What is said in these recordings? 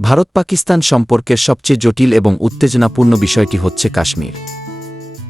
ভারত পাকিস্তান সম্পর্কের সবচেয়ে জটিল এবং উত্তেজনাপূর্ণ বিষয়টি হচ্ছে কাশ্মীর।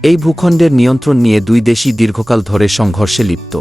এই ভূখণ্ডের নিয়ন্ত্রণ নিয়ে দুই দেশই দীর্ঘকাল ধরে সংঘর্ষে লিপ্ত।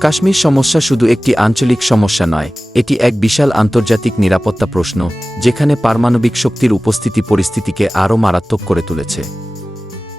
কাশ্মীর সমস্যা শুধু একটি আঞ্চলিক সমস্যা নয়, এটি এক বিশাল আন্তর্জাতিক নিরাপত্তা প্রশ্ন, যেখানে পারমাণবিক শক্তির উপস্থিতি পরিস্থিতিকে আরও মারাত্মক করে তুলেছে।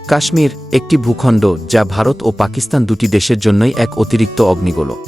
কাশ্মীর একটি ভূখণ্ড যা ভারত ও পাকিস্তান দুটি দেশের জন্যই এক অতিরিক্ত অগ্নিগোলক।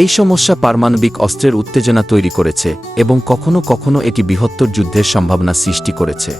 এই সমস্যা পারমাণবিক অস্ত্রের উত্তেজনা তৈরি করেছে এবং কখনো কখনো এটি বৃহত্তর যুদ্ধের সম্ভাবনা সৃষ্টি করেছে।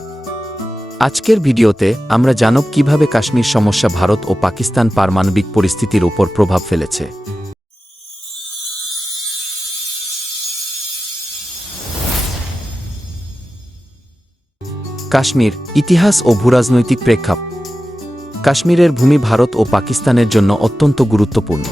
আজকের ভিডিওতে আমরা জানব কীভাবে কাশ্মীর সমস্যা ভারত ও পাকিস্তান পারমাণবিক পরিস্থিতির উপর প্রভাব ফেলেছে। কাশ্মীর, ইতিহাস ও ভূরাজনৈতিক প্রেক্ষাপ। কাশ্মীরের ভূমি ভারত ও পাকিস্তানের জন্য অত্যন্ত গুরুত্বপূর্ণ।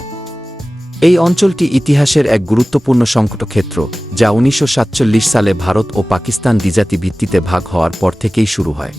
এই অঞ্চলটি ইতিহাসের এক গুরুত্বপূর্ণ সংকটক্ষেত্র, যা উনিশশো সাতচল্লিশ সালে ভারত ও পাকিস্তান দ্বিজাতি ভিত্তিতে ভাগ হওয়ার পর থেকেই শুরু হয়।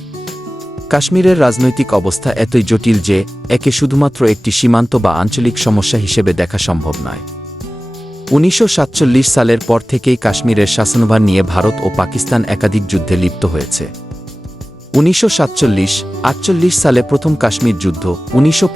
কাশ্মীরের রাজনৈতিক অবস্থা এতই জটিল যে, একে শুধুমাত্র একটি সীমান্ত বা আঞ্চলিক সমস্যা হিসেবে দেখা সম্ভব নয়। উনিশশো সালের পর থেকেই কাশ্মীরের শাসনভার নিয়ে ভারত ও পাকিস্তান একাধিক যুদ্ধে লিপ্ত হয়েছে। উনিশশো সাতচল্লিশ, আটচল্লিশ সালে প্রথম কাশ্মীর যুদ্ধ, উনিশশো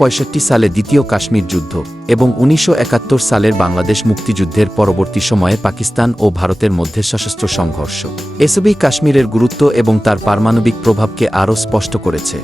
সালে দ্বিতীয় কাশ্মীর যুদ্ধ এবং উনিশশো একাত্তর সালের বাংলাদেশ মুক্তিযুদ্ধের পরবর্তী সময়ে পাকিস্তান ও ভারতের মধ্যে সশস্ত্র সংঘর্ষ। এসবই কাশ্মীরের গুরুত্ব এবং তার পারমাণবিক প্রভাবকে আরও স্পষ্ট করেছে।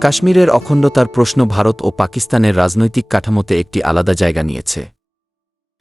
কাশ্মীরের অখণ্ডতার প্রশ্ন ভারত ও পাকিস্তানের রাজনৈতিক কাঠামোতে একটি আলাদা জায়গা নিয়েছে।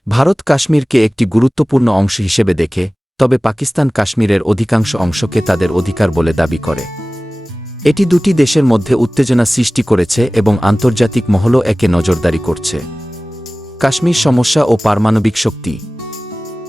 ভারত কাশ্মীরকে একটি গুরুত্বপূর্ণ অংশ হিসেবে দেখে তবে পাকিস্তান কাশ্মীরের অধিকাংশ অংশকে তাদের অধিকার বলে দাবি করে। এটি দুটি দেশের মধ্যে উত্তেজনা সৃষ্টি করেছে এবং আন্তর্জাতিক মহলও একে নজরদারি করছে। কাশ্মীর সমস্যা ও পারমাণবিক শক্তি।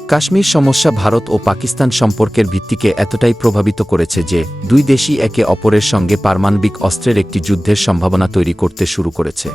কাশ্মীর সমস্যা ভারত ও পাকিস্তান সম্পর্কের ভিত্তিকে এতটাই প্রভাবিত করেছে যে, দুই দেশই একে অপরের সঙ্গে পারমাণবিক অস্ত্রের একটি যুদ্ধের সম্ভাবনা তৈরি করতে শুরু করেছে।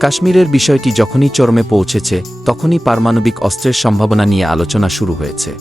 কাশ্মীরের বিষয়টি যখনই চরমে পৌঁছেছে, তখনই পারমাণবিক অস্ত্রের সম্ভাবনা নিয়ে আলোচনা শুরু হয়েছে।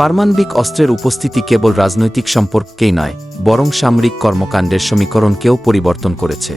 পারমাণবিক অস্ত্রের উপস্থিতি কেবল রাজনৈতিক সম্পর্ককেই নয়, বরং সামরিক কর্মকাণ্ডের সমীকরণকেও পরিবর্তন করেছে।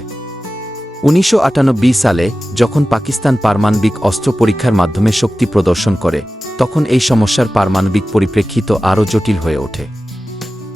উনিশশো আটানব্বই সালে, যখন পাকিস্তান পারমাণবিক অস্ত্র পরীক্ষার মাধ্যমে শক্তি প্রদর্শন করে, তখন এই সমস্যার পারমাণবিক পরিপ্রেক্ষিত আরও জটিল হয়ে ওঠে।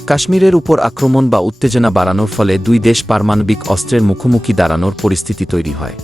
কাশ্মীরের উপর আক্রমণ বা উত্তেজনা বাড়ানোর ফলে দুই দেশ পারমাণবিক অস্ত্রের মুখোমুখি দাঁড়ানোর পরিস্থিতি তৈরি হয়।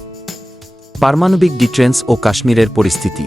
পারমাণবিক ডিট্রেন্স ও কাশ্মীরের পরিস্থিতি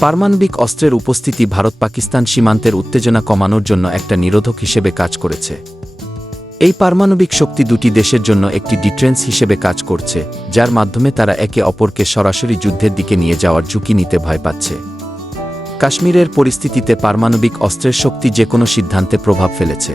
পারমাণবিক অস্ত্রের উপস্থিতি ভারত পাকিস্তান সীমান্তের উত্তেজনা কমানোর জন্য একটা নিরোধক হিসেবে কাজ করেছে। এই পারমাণবিক শক্তি দুটি দেশের জন্য একটি ডিট্রেন্স হিসেবে কাজ করছে, যার মাধ্যমে তারা একে অপরকে সরাসরি যুদ্ধের দিকে নিয়ে যাওয়ার ঝুঁকি নিতে ভয় পাচ্ছে। কাশ্মীরের পরিস্থিতিতে পারমাণবিক অস্ত্রের শক্তি যে কোনো সিদ্ধান্তে প্রভাব ফেলেছে।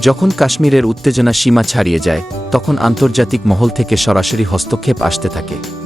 যখন কাশ্মীরের উত্তেজনা সীমা ছাড়িয়ে যায়, তখন আন্তর্জাতিক মহল থেকে সরাসরি হস্তক্ষেপ আসতে থাকে।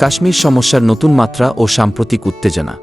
কাশ্মীর সমস্যার নতুন মাত্রা ও সাম্প্রতিক উত্তেজনা।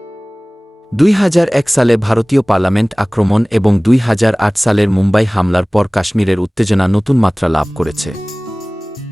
দুই হাজার এক সালে ভারতীয় পার্লামেন্ট আক্রমণ এবং দুই হাজার আট সালের মুম্বাই হামলার পর কাশ্মীরের উত্তেজনা নতুন মাত্রা লাভ করেছে।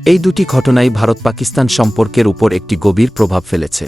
এই দুটি ঘটনাই ভারত পাকিস্তান সম্পর্কের উপর একটি গভীর প্রভাব ফেলেছে।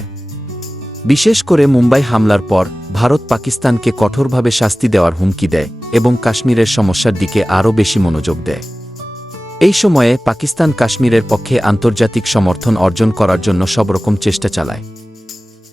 বিশেষ করে মুম্বাই হামলার পর ভারত পাকিস্তানকে কঠোরভাবে শাস্তি দেওয়ার হুমকি দেয় এবং কাশ্মীরের সমস্যার দিকে আরও বেশি মনোযোগ দেয়। এই সময়ে পাকিস্তান কাশ্মীরের পক্ষে আন্তর্জাতিক সমর্থন অর্জন করার জন্য সব রকম চেষ্টা চালায়।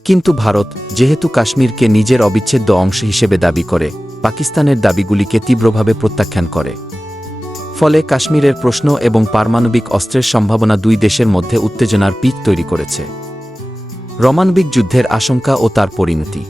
কিন্তু ভারত, যেহেতু কাশ্মীরকে নিজের অবিচ্ছেদ্য অংশ হিসেবে দাবি করে, পাকিস্তানের দাবিগুলিকে তীব্রভাবে প্রত্যাখ্যান করে। ফলে কাশ্মীরের প্রশ্ন এবং পারমাণবিক অস্ত্রের সম্ভাবনা দুই দেশের মধ্যে উত্তেজনার পিক তৈরি করেছে। রমানবিক যুদ্ধের আশঙ্কা ও তার পরিণতি।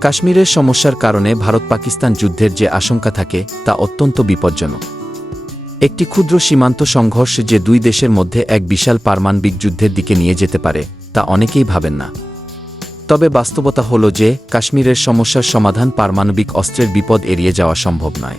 কাশ্মীরের সমস্যার কারণে ভারত পাকিস্তান যুদ্ধের যে আশঙ্কা থাকে, তা অত্যন্ত বিপজ্জনক। একটি ক্ষুদ্র সীমান্ত সংঘর্ষ যে দুই দেশের মধ্যে এক বিশাল পারমাণবিক যুদ্ধের দিকে নিয়ে যেতে পারে, তা অনেকেই ভাবেন না। তবে বাস্তবতা হল যে, কাশ্মীরের সমস্যার সমাধান পারমাণবিক অস্ত্রের বিপদ এড়িয়ে যাওয়া সম্ভব নয়।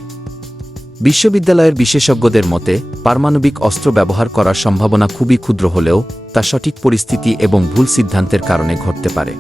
বিশ্ববিদ্যালয়ের বিশেষজ্ঞদের মতে, পারমাণবিক অস্ত্র ব্যবহার করার সম্ভাবনা খুবই ক্ষুদ্র হলেও, তা সঠিক পরিস্থিতি এবং ভুল সিদ্ধান্তের কারণে ঘটতে পারে।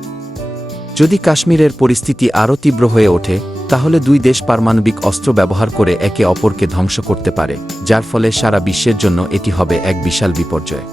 যদি কাশ্মীরের পরিস্থিতি আরও তীব্র হয়ে ওঠে তাহলে দুই দেশ পারমাণবিক অস্ত্র ব্যবহার করে একে অপরকে ধ্বংস করতে পারে, যার ফলে সারা বিশ্বের জন্য এটি হবে এক বিশাল বিপর্যয়।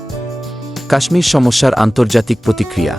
কাশ্মীর সমস্যার আন্তর্জাতিক প্রতিক্রিয়া।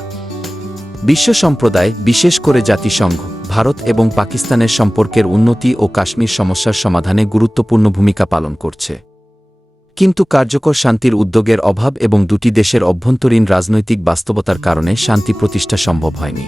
বিশ্ব সম্প্রদায়, বিশেষ করে জাতিসংঘ, ভারত এবং পাকিস্তানের সম্পর্কের উন্নতি ও কাশ্মীর সমস্যার সমাধানে গুরুত্বপূর্ণ ভূমিকা পালন করছে। কিন্তু কার্যকর শান্তির উদ্যোগের অভাব এবং দুটি দেশের অভ্যন্তরীণ রাজনৈতিক বাস্তবতার কারণে শান্তি প্রতিষ্ঠা সম্ভব হয়নি।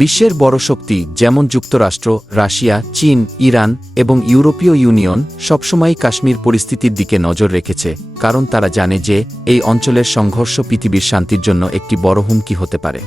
বিশ্বের বড় শক্তি যেমন যুক্তরাষ্ট্র, রাশিয়া, চীন, ইরান এবং ইউরোপীয় ইউনিয়ন সবসময়ই কাশ্মীর পরিস্থিতির দিকে নজর রেখেছে, কারণ তারা জানে যে এই অঞ্চলের সংঘর্ষ পৃথিবীর শান্তির জন্য একটি বড় হুমকি হতে পারে।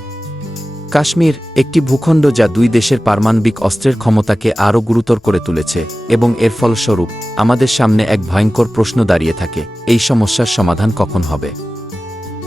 কাশ্মীর একটি ভূখণ্ড যা দুই দেশের পারমাণবিক অস্ত্রের ক্ষমতাকে আরও গুরুতর করে তুলেছে এবং এর ফলস্বরূপ আমাদের সামনে এক ভয়ঙ্কর প্রশ্ন দাঁড়িয়ে থাকে, এই সমস্যার সমাধান কখন হবে?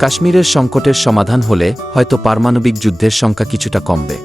কাশ্মীরের সংকটের সমাধান হলে হয়তো পারমাণবিক যুদ্ধের সংখ্যা কিছুটা কমবে।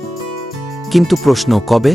কিন্তু প্রশ্ন কবে?